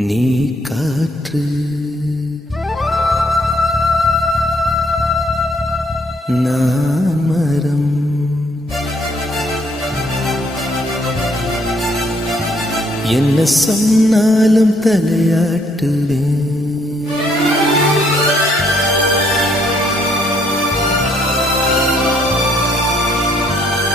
நீ காற்று. நான் மரம். என்ன சொன்னாலும் தலையாட்டுவேன்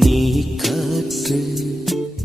நீ காற்று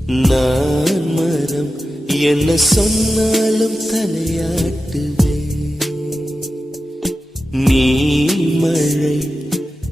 நான் மரம் என்ன சொன்னாலும் தலையாட்டுவே. நீ மழை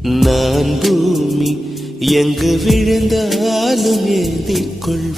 நான் பூமி எங்கு விழுந்தாலும் ஏந்திக் கொள்வேன்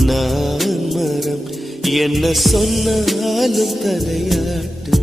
நான் மரம். என்ன சொன்னாலும் தலையாட்டு.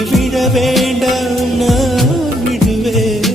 நீ விட வேண்டாம் நான் விடுவேன்.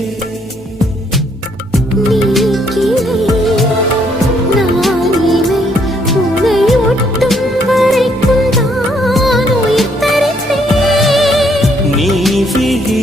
நீ உன்னை விழி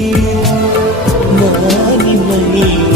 நான் இமை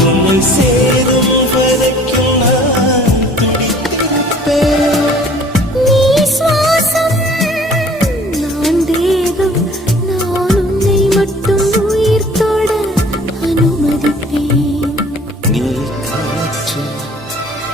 உன்னை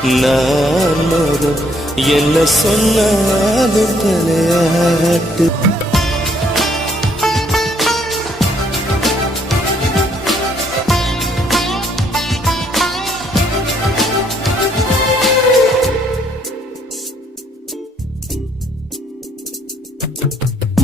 நான் மரம் என்ன சொன்னாலும் தலையாட்டு.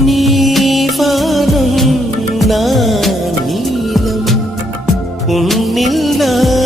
நீ நான் நீலம். உன்னில் நான்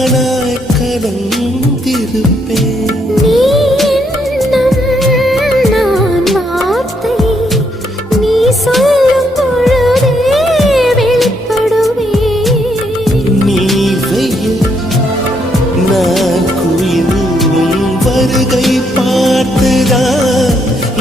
வருகை பார்த்துதான்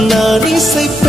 நான் இசைப்பேன்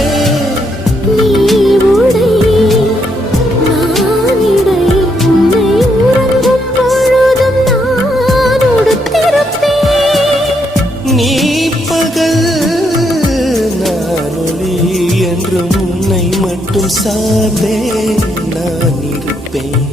உன் சார்ந்தே நான் இருப்பேன்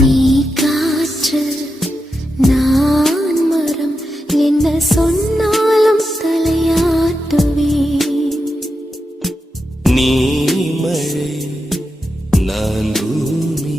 நீ காற்று நான் மரம் என்ன சொன்னாலும் தலையாட்டுவே நீ மழை நான் பூமி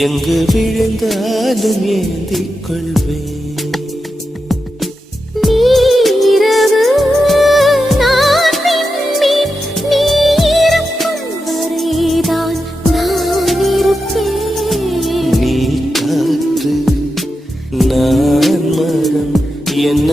எங்கு விழுந்தாலும் ஏந்திக் கொள்வேன்.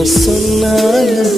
சொன்னாலும்